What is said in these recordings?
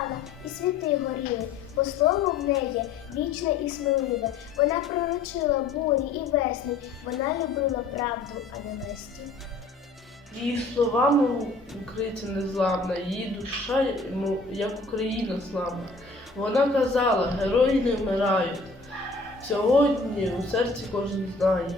Світлана, і світи горіли, бо слово в неї вічне і сміливе. Вона пророчила бурі і весни, вона любила правду, а не лесті. Її словами укриття незламна, її душа, як Україна славна. Вона казала, герої не вмирають. Сьогодні у серці кожен знає.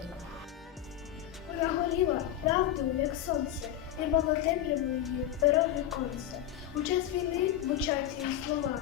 Вона горіла правду, як сонце і темряву її перо віконце. У час війни звучать її слова.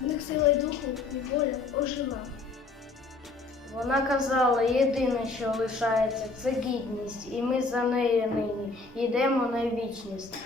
В них сила духу і воля ожила. Вона казала, єдине, що лишається, це гідність, і ми за нею нині йдемо на вічність.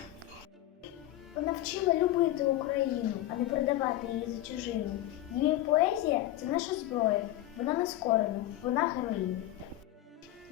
Вона вчила любити Україну, а не продавати її за чужину. Її поезія це наша зброя. Вона не скорена, вона героїня.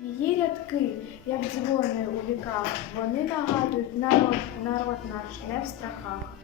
Її рядки, як дзвони у віках, вони нагадують народ, народ наш не в страхах.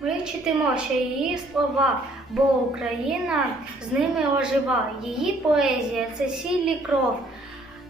Ми читимо ще її слова, бо Україна з ними ожива. Її поезія це сіль кров,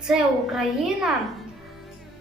це Україна,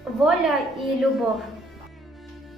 воля і любов.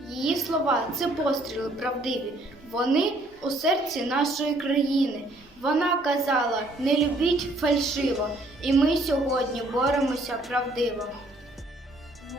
Її слова це постріли правдиві. Вони у серці нашої країни. Вона казала: не любіть фальшиво, і ми сьогодні боремося правдиво.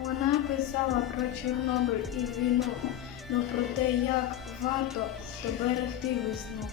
Вона писала про Чорнобиль і війну, ну про те, як варто доберегти весну.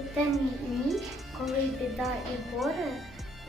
У темній ніч, коли біда і горе,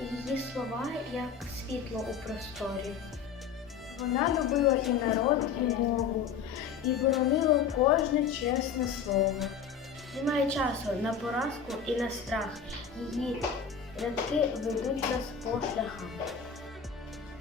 її слова як світло у просторі. Вона любила і народ, і мову, і боронила кожне чесне слово. Немає часу на поразку і на страх. Її рядки ведуть нас по шляхам.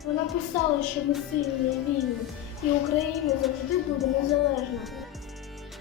Вона писала, що ми сильні і вільні, і Україна завжди буде незалежна.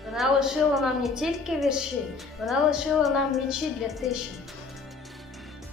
Вона лишила нам не тільки вірші, вона лишила нам мічі для тиші.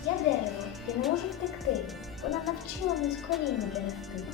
Я дерево, я не можу втекти. Вона навчила нас коріння берегти.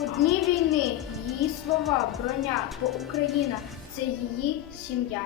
У дні війни її слова, броня, бо Україна це її сім'я.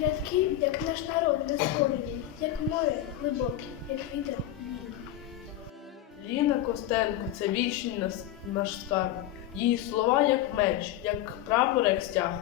Рядки, як наш народ, нескорені, як море глибоке, як вітер. Ліна Костенко це вічний наш скарб. Її слова як меч, як прапор, як стяг.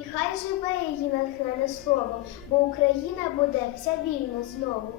І хай живе її натхнене слово, бо Україна буде вся вільна знову.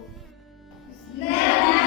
З днем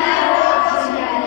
народження,